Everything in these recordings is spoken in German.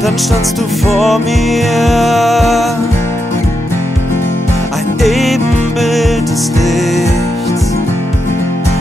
dann standst du vor mir. Ein Ebenbild des Lichts.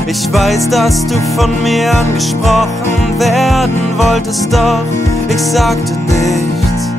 Ich weiß, dass du von mir angesprochen werden wolltest, doch ich sagte nichts.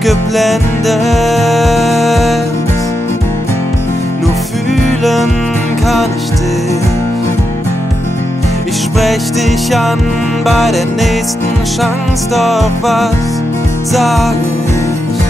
Geblendet, nur fühlen kann ich dich. Sprech dich an bei der nächsten Chance, doch was sage ich?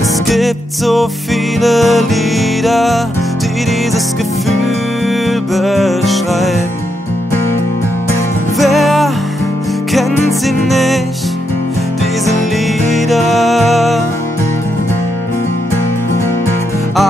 Es gibt so viele Lieder, die dieses Gefühl beschreiben.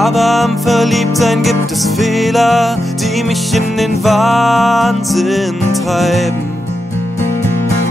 Aber am Verliebtsein gibt es Fehler, die mich in den Wahnsinn treiben.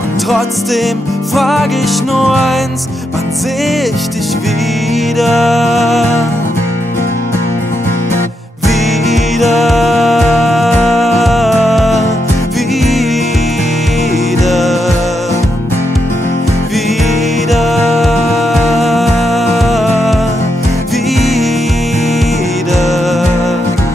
Und trotzdem frage ich nur eins, wann seh ich dich? Wieder.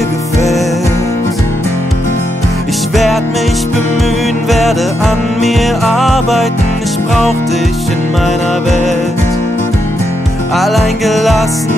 Dir gefällt. Ich werd mich bemühen, werde an mir arbeiten, ich brauch dich in meiner Welt. Allein gelassen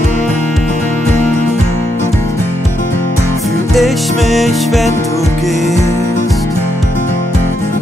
fühl ich mich, wenn du gehst.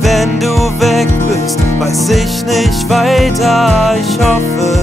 Wenn du weg bist, weiß ich nicht weiter. Ich hoffe,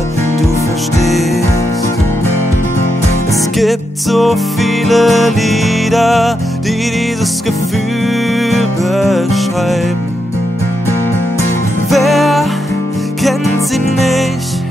gibt so viele Lieder, die dieses Gefühl beschreiben. Wer kennt sie nicht,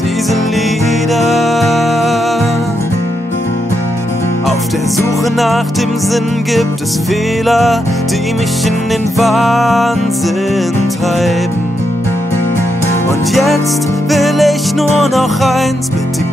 diese Lieder? Auf der Suche nach dem Sinn gibt es Fehler, die mich in den Wahnsinn treiben. Und jetzt will ich nur noch eins, bitte geh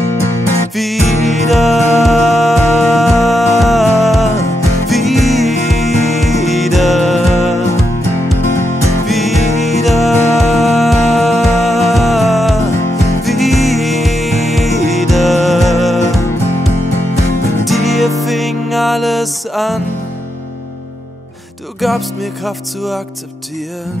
Du gabst mir Kraft zu akzeptieren.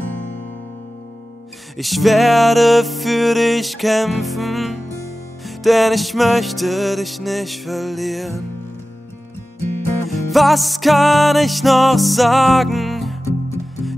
Ich werde für dich kämpfen, denn ich möchte dich nicht verlieren. Was kann ich noch sagen?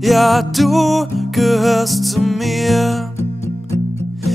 Ja, du gehörst zu mir.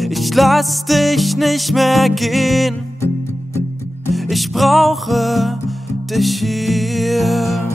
Ich lass dich nicht mehr gehen. Ich brauche dich hier,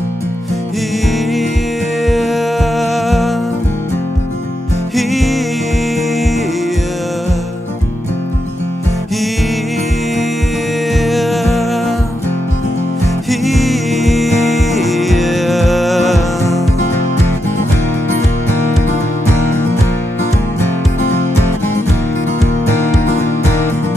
hier.